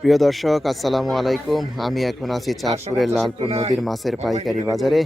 প্রিয় দর্শক আসসালামু আলাইকুম। আমি এখন আছি চাঁদপুরের লালপুর নদীর মাছের পাইকারি বাজারে।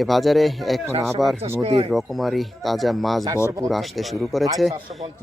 এ বাজারে এখন আবার নদীর রকমারি তাজা মাছ ভরপুর আসতে শুরু করেছে।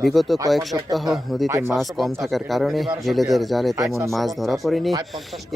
বিগত কয়েক সপ্তাহ নদীতে মাছ কম থাকার কারণে জেলেদের জালে তেমন মাছ ধরা পড়েনি।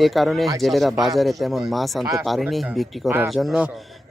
এ কারণে জেলেরা বাজারে তেমন মাছ আনতে পারেনি বিক্রি করার জন্য।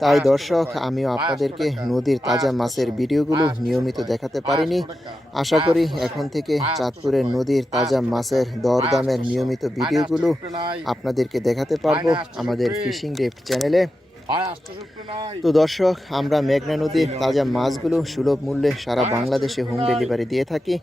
তাই দর্শক আমিও আপনাদেরকে নদীর তাজা মাছের ভিডিওগুলো নিয়মিত দেখাতে পারিনি। আশা করি এখন থেকে চাঁদপুরের নদীর তাজা মাছের দরদামের নিয়মিত ভিডিওগুলো আপনাদেরকে দেখাতে পারব আমাদের ফিশিং ডেপ চ্যানেলে তো দর্শক, আমরা মেঘনা নদীর তাজা মাছগুলো সুলভ মূল্যে সারা বাংলাদেশে হোম ডেলিভারি দিয়ে থাকি।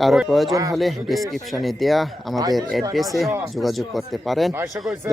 কারও প্রয়োজন হলে ডিসক্রিপশনে দেয়া আমাদের অ্যাড্রেসে যোগাযোগ করতে পারেন।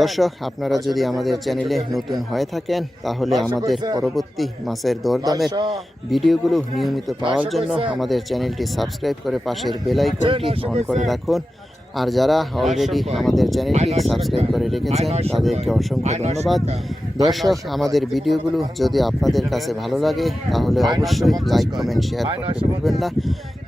দর্শক, আপনারা যদি আমাদের চ্যানেলে নতুন হয়ে থাকেন, তাহলে আমাদের পরবর্তী মাসের দরদামের ভিডিওগুলো নিয়মিত পাওয়ার জন্য আমাদের চ্যানেলটি সাবস্ক্রাইব করে পাশের বেল আইকনটি অন করে রাখুন। আর যারা অলরেডি আমাদের চ্যানেলটি সাবস্ক্রাইব করে রেখেছেন, তাদেরকে অসংখ্য ধন্যবাদ। দর্শক, আমাদের ভিডিওগুলো যদি আপনাদের কাছে ভালো লাগে, তাহলে অবশ্যই লাইক কমেন্ট শেয়ার করতে ভুলবেন না।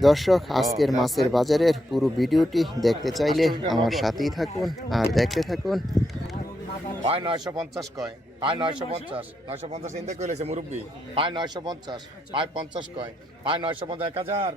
দর্শক, আজকের মাছের বাজারের পুরো ভিডিওটি দেখতে চাইলে আমার সাথেই থাকুন আর দেখতে থাকুন। পায় নয়শো পঞ্চাশ কয়, পায় নয়শো পঞ্চাশ নয়শো পঞ্চাশ ইন্দে কইলেছে মুরব্বী। পায় নয়শো পঞ্চাশ, পায় পঞ্চাশ কয়, পায় নয়শো পঞ্চাশ, এক হাজার।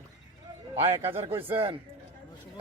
পায় এক হাজার কইছেন।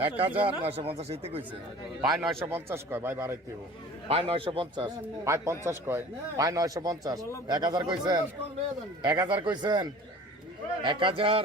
এক হাজার নয়শো পঞ্চাশ ইতে কইছে। পায় নয়শো পঞ্চাশ কয়, ভাই বাড়াইতে হব পায় নয়শো পঞ্চাশ পায় পঞ্চাশ কয় পায় নয়শো পঞ্চাশ। এক হাজার কইছেন? এক হাজার কইছেন? এক হাজার?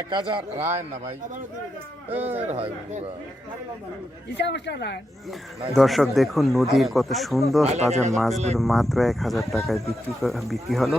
এক হাজার? রায় না ভাই। দর্শক, দেখুন নদীর কত সুন্দর, তাজা মাছগুলো মাত্র এক হাজার টাকায় বিক্রি বিক্রি হলো।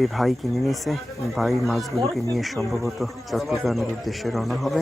এই ভাই কিনে নিয়েছে। ভাই মাছগুলোকে নিয়ে সম্ভবত চট্টগ্রামের উদ্দেশ্যে রওনা হবে।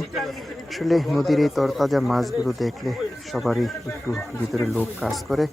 আসলে নদীর এই তরতাজা মাছগুলো দেখলে সবারই একটু ভিতরে লোভ কাজ করে।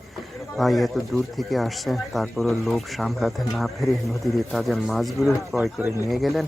ভাই এত দূর থেকে আসছেন তারপরও লোভ সামলাতে না পেরে নদীর এই তাজা মাছগুলো ক্রয় করে নিয়ে গেলেন।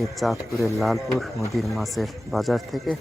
এই চাঁদপুরের লালপুর নদীর মাছের বাজার থেকে।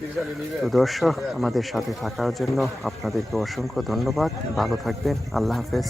তো দর্শক, আমাদের সাথে থাকার জন্য আপনাদেরকে অসংখ্য ধন্যবাদ। ভালো থাকবেন। আল্লাহ হাফেজ।